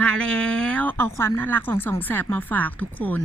มาแล้วเอาความน่ารักของสองแสบมาฝากทุกคน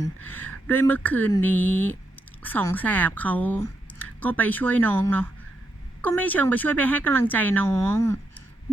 ด้วยเมื่อคืนนี้สองแสบเขาก็ไปช่วยน้องเนาะก็ไม่เชิงไปช่วยไปให้กำลังใจน้อง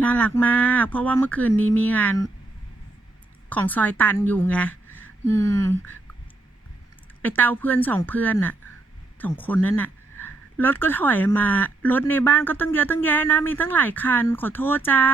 น่ารักมาก เพราะว่าเมื่อคืนนี้มีงานของซอยตันอยู่ไงอืม ไปเต้าเพื่อนสองเพื่อนน่ะสองคนนั่นน่ะรถก็ถอยมารถในบ้านก็ตั้งเยอะตั้งแยะนะมีตั้งหลายคันขอโทษจ้า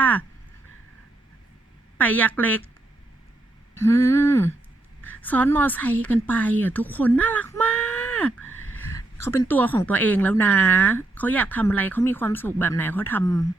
ไปยักเล็ก ซ้อนมอไซค์กันไปอะทุกคนน่ารักมาก เขาเป็นตัวของตัวเองแล้วนะ เขาอยากทำอะไรเขามีความสุขแบบไหนเขาท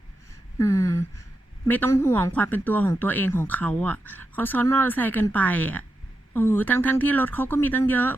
ำอืม ไม่ต้องห่วงความเป็นตัวของตัวเองของเขาอะ เขาซ้อนมอเตอร์ไซค์กันไปอะเออทั้งทั้งที่รถเขาก็มีตั้งเยอะ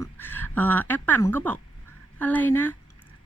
เอ่อแอปแปมมันก็บอกอะไรนะ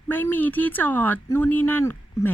ไม่มีที่จอดนู่นนี่นั่น แหม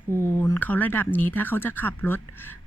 คุณเขาระดับนี้ถ้าเขาจะขับรถ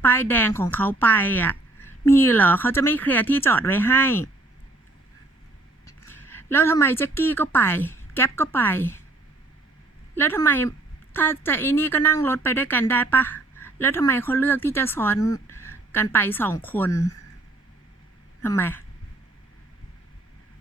ป้ายแดงของเขาไปอะ มีเหรอเขาจะไม่เคลียร์ที่จอดไว้ให้ แล้วทำไมแจ็คกี้ก็ไป แก๊ปก็ไป แล้วทำไมถ้าจะไอ้นี่ก็นั่งรถไปด้วยกันได้ปะแล้วทำไมเขาเลือกที่จะซ้อนกันไปสองคนทำไม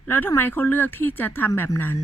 แล้วทำไมเขาเลือกที่จะทำแบบนั้น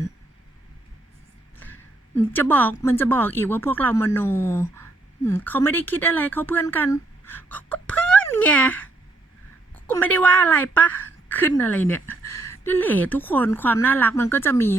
จะบอกมันจะบอกอีกว่าพวกเรามโนอืมเขาไม่ได้คิดอะไรเขาเพื่อนกัน เขาก็เพื่อนไง ก็ไม่ได้ว่าอะไรปะขึ้นอะไรเนี่ยนี่แหละทุกคนความน่ารักมันก็จะมี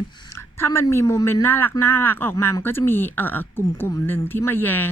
ถ้ามันมีโมเมนต์น่ารักน่ารักออกมา มันก็จะมีเออกลุ่มกลุ่มหนึ่งที่มาแย้ง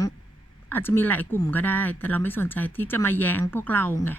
อาจจะมีหลายกลุ่มก็ได้ แต่เราไม่สนใจที่จะมาแย้งพวกเราไง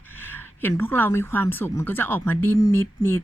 เห็นพวกเรามีความสุขมันก็จะออกมาดิ้นนิดนิด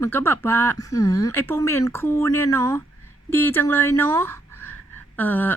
มันก็แบบว่าหืมไอพวกเมนคู่เนี่ยเนาะดีจังเลยเนาะเอ่อ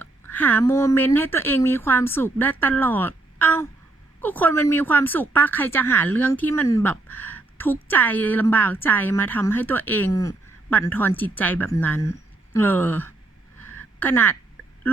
หาโมเมนต์ให้ตัวเองมีความสุขได้ตลอด เอ้า ก็คนมันมีความสุขป้าใครจะหาเรื่องที่มันแบบทุกข์ใจลำบากใจมาทำให้ตัวเองบั่นทอนจิตใจแบบนั้น เออ ขนาด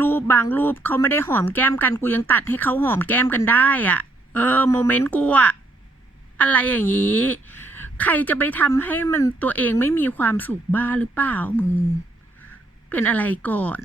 รูปบางรูปเขาไม่ได้หอมแก้มกันกูยังตัดให้เขาหอมแก้มกันได้อะเออโมเมนต์กูอะอะไรอย่างนี้ ใครจะไปทำให้มันตัวเองไม่มีความสุขบ้าหรือเปล่ามึงเป็นอะไรก่อน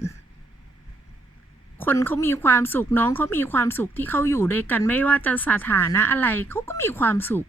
คนเขามีความสุขน้องเขามีความสุขที่เขาอยู่ด้วยกันไม่ว่าจะสถานะอะไรเขาก็มีความสุข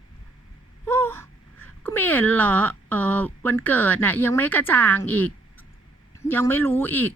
โอ้ก็ไม่เห็นเหรอเออวันเกิดน่ะ ยังไม่กระจ่างอีก ยังไม่รู้อีก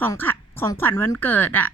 ของขะของขวัญวันเกิดอะ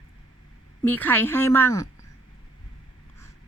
มีใครให้มั่ง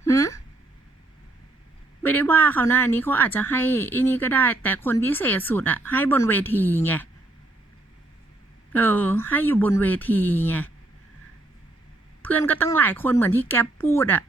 หืมไม่ได้ว่าเขาหนะอันนี้เขาอาจจะให้อันนี้ก็ได้ แต่คนพิเศษสุดอะให้บนเวทีไงเออ ให้อยู่บนเวทีไง พื่อนก็ตั้งหลายคนเหมือนที่แก๊ปพูดอะ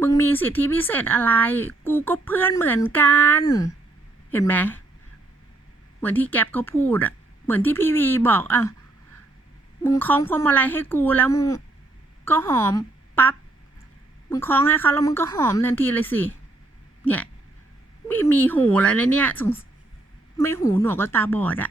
มึงมีสิทธิพิเศษอะไร กูก็เพื่อนเหมือนกัน เห็นไหมเหมือนที่แก๊ปเขาพูดอะเหมือนที่พี่วีบอกอะมึงคล้องพวงมาลัยให้กูแล้วมึงก็หอมปั๊บ มึงคล้องให้เขาแล้วมึงก็หอมทันทีเลยสิ เนี่ย ไม่มีหูแล้วนะเนี่ยสงไม่หูหนวกก็ตาบอดอะ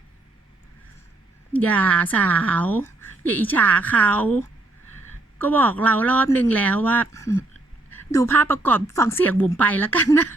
อย่าสาว อย่าอิจฉาเขา ก็บอกเรารอบนึงแล้วว่า ดูภาพประกอบฟังเสียงบุ๋มไปแล้วกันนะ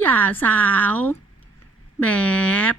อย่าสาวแหม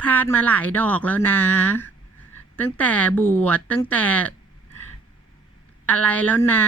พลาดมาหลายดอกแล้วนะ ตั้งแต่บวชตั้งแต่อะไรแล้วนะ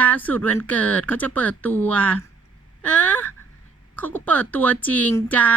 ล่าสุดวันเกิดเขาจะเปิดตัว เออเขาก็เปิดตัวจริงจ้า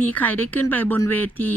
มีใครได้ขึ้นไปบนเวที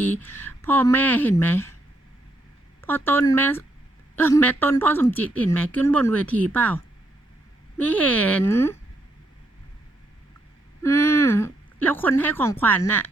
พ่อแม่เห็นไหม พ่อต้นแม่ เออแม่ต้นพ่อสมจิตเห็นไหมขึ้นบนเวทีเปล่า ไม่เห็น อืม แล้วคนให้ของขวัญน่ะ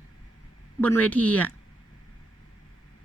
บนเวทีอะ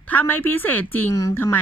ถ้าไม่พิเศษจริงทำไม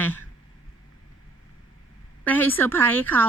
ไปให้เซอร์ไพรส์เขา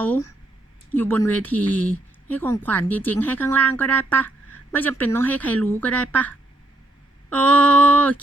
อยู่บนเวที ให้ของขวัญจริงๆให้ข้างล่างก็ได้ปะไม่จำเป็นต้องให้ใครรู้ก็ได้ปะโอ้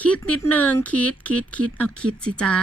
คิดนิดนึงคิดคิดคิดเอาคิดสิจ้า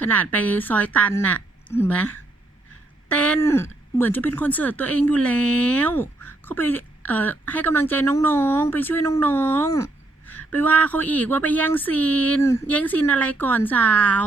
ขนาดไปซอยตันน่ะเห็นไหมเต้นเหมือนจะเป็นคอนเสิร์ตตัวเองอยู่แล้ว เขาไปเอ่อให้กำลังใจน้องๆ ไปช่วยน้องๆ ไปว่าเขาอีกว่าไปแย่งซีน แย่งซีนอะไรก่อนสาว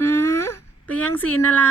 อืมไปแย่งซีนอะไร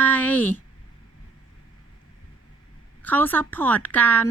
เขาซัพพอร์ตกัน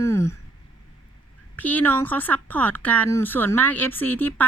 พี่น้องเขาซัพพอร์ตกันส่วนมาก FC ที่ไป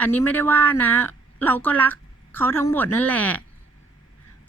อันนี้ไม่ได้ว่านะ เราก็รัก เขาทั้งหมดนั่นแหละ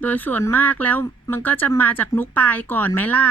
โดยส่วนมากแล้วมันก็จะมาจากนุกปลายก่อนไหมล่ะ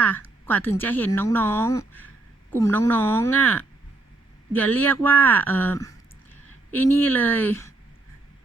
กว่าถึงจะเห็นน้องๆ กลุ่มน้องๆอะอย่าเรียกว่า เออไอ้นี่เลย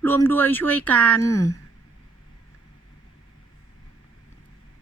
ร่วมด้วยช่วยกัน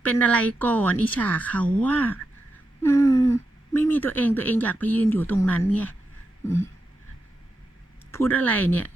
เป็นอะไรก่อนอิจฉาเขาว่าอืม ไม่มีตัวเองตัวเองอยากไปยืนอยู่ตรงนั้นไงอืมพูดอะไรเนี่ย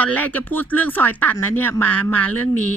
อนแรกจะพูดเรื่องซอยตันนะเนี่ยมามาเรื่องนี้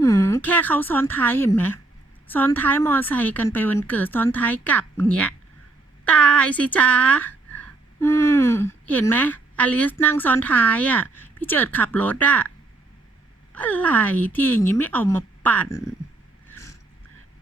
หืมแค่เขาซ้อนท้ายเห็นไหมซ้อนท้ายมอไซค์กันไปวันเกิดซ้อนท้ายกลับเงี้ยตายสิจ้าอืม เห็นไหมอลิสนั่งซ้อนท้ายอะ่ะ พี่เจิดขับรถอะ่ะอะไรที่อย่างนี้ไม่เอามาปั่น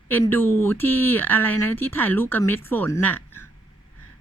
เอ็นดูที่อะไรนะที่ถ่ายรูปกับเม็ดฝนน่ะ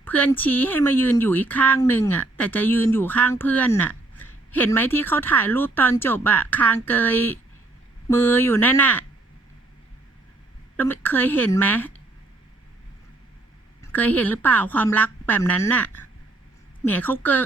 เพื่อนชี้ให้มายืนอยู่อีกข้างหนึ่งอะ แต่จะยืนอยู่ข้างเพื่อนน่ะ เห็นไหมที่เขาถ่ายรูปตอนจบอะคางเกย มืออยู่นั่นน่ะแล้วไม่เคยเห็นไหมเคยเห็นหรือเปล่าความรักแบบนั้นน่ะแหมเขาเกย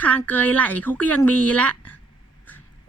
คางเกยไหลเขาก็ยังมีละ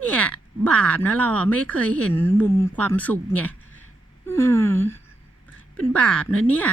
เนี่ย บาปนะเราอะไม่เคยเห็นมุมความสุขไงอืม เป็นบาปนะเนี่ย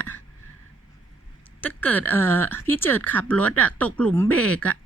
ถ้าเกิดเออพี่เจิดขับรถอะตกหลุมเบรกอะ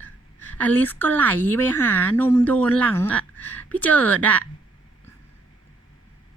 อลิสก็ไหลไปหานมโดนหลังอะพี่เจิดอะ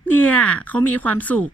เนี่ยเขามีความสุข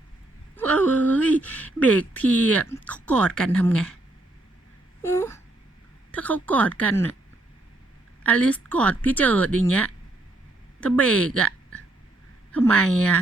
เอ้ย เบรกทีอะเขากอดกันทำไงถ้าเขากอดกันอะอลิสกอดพี่เจิดอย่างเงี้ยถ้าเบรกอะทำไมอะ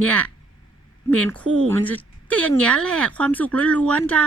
เนี่ย เมนคู่มันจะจะอย่างเงี้ยแหละ ความสุขล้วนๆจ้า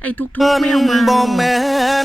ไอ้ทุกเพิ่ๆนไม่เอามาบ่แม่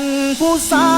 นผู้สา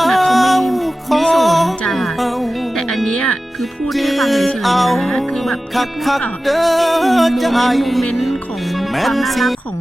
วไอ้ทุกๆน่ะเขาไม่ไม่สนจ้ะของเฮาแต่อันเนี้ยคือพูดให้ฟังเฉยๆเอานะคือแบบคักคักพูดๆเด้โมอเมใจนต์โมเมนต์ของคแม่วามนน่าสิรักของ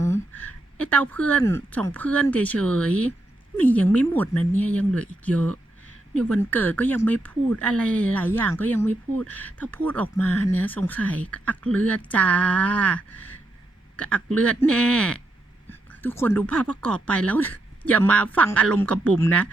ไอ้เต้าเพื่อนสองเพื่อนเฉยๆนี่ยังไม่หมดนะเนี่ยยังเหลืออีกเยอะเนี่ยวันเกิดก็ยังไม่พูดอะไรหลายๆอย่างก็ยังไม่พูด ถ้าพูดออกมาเนี่ยสงสัยกระอักเลือดจ้ากระอักเลือดแน่ ทุกคนดูภาพประกอบไปแล้ว อย่ามาฟังอารมณ์กับบุ๋มนะ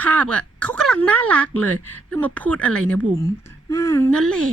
ภาพอะเขากำลังน่ารักเลย แล้วมาพูดอะไรเนี่ยบุ๋มอืมนั่นแหละ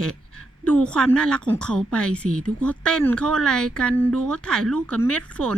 ดูความน่ารักของเขาไปสิดูเขาเต้นเขาอะไรกันดูเขาถ่ายรูปกับเม็ดฝน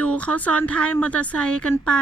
ดูเขาซ้อนท้ายมอเตอร์ไซค์กันไป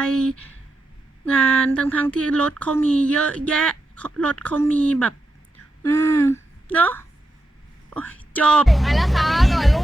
งานทั้งทงๆที่รถเขามีเยอะแยะรถเขามีแบบ อืมเนาะจบไปแล้วค่ะหน่อยลูก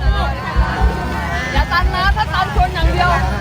อย่าตันนะ ถ้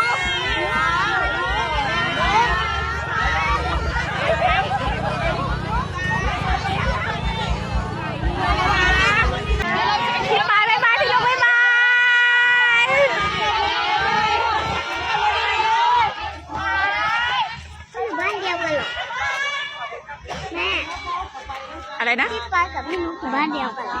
อยู่บ้านเดียวกันเหรอ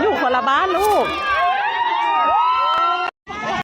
อยู่คนละบ้านลูก